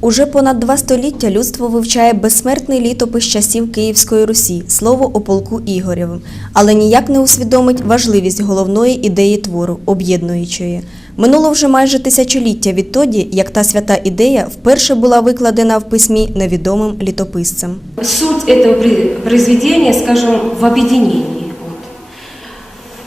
Уже понад два століття людство вивчає безсмертний літопис часів Київської Русі, слово о полку Ігорєвим, але ніяк не усвідомить важливість головної ідеї твору, об'єднуючої. Минуло вже майже тисячоліття відтоді, як та свята ідея вперше була викладена в письмі невідомим літописцем. Суть этого при- произведения, скажем, в объединении.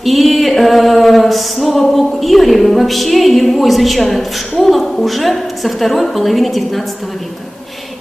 И э, слово полк Игоревы вообще его изучают в школах уже со второй половины XIX века.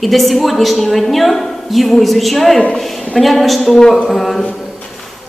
И до сегодняшнего дня его изучают. И понятно, что э,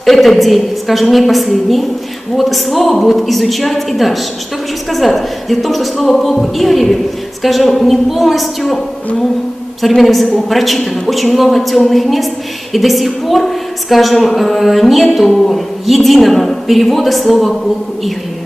этот день, скажем, не последний. Вот, слово будут изучать и дальше. Что я хочу сказать? Дело в том, что слово полку Игореве, скажем, не полностью ну, современным языком прочитано. Очень много темных мест. И до сих пор, скажем, э, нету единого перевода слова полку Игореве.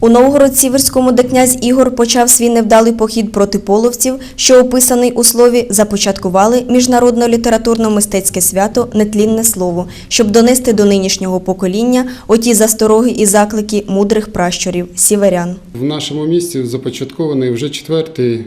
У Новгород-Сіверському, де князь Ігор почав свій невдалий похід проти половців, що описаний у слові, започаткували міжнародне літературно-мистецьке свято Нетлінне слово, щоб донести до нинішнього покоління оті застороги і заклики мудрих пращурів сіверян. В нашому місті започаткований вже четвертий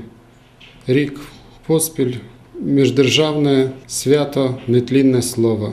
рік поспіль міждержавне свято Нетлінне слово.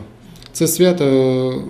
Це свято,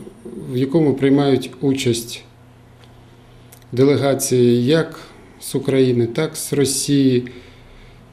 в якому приймають участь делегації як з України, так з Росії,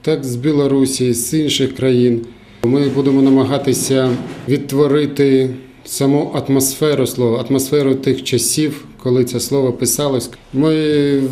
так з Білорусі, з інших країн. Ми будемо намагатися відтворити саму атмосферу слова, атмосферу тих часів, коли це слово писалось. Ми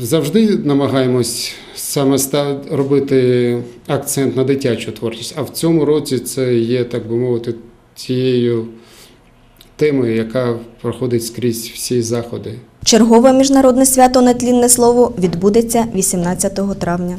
завжди намагаємось саме робити акцент на дитячу творчість, а в цьому році це є, так би мовити, тією темою, яка проходить скрізь всі заходи. Чергове міжнародне свято Нетлінне слово відбудеться 18 травня.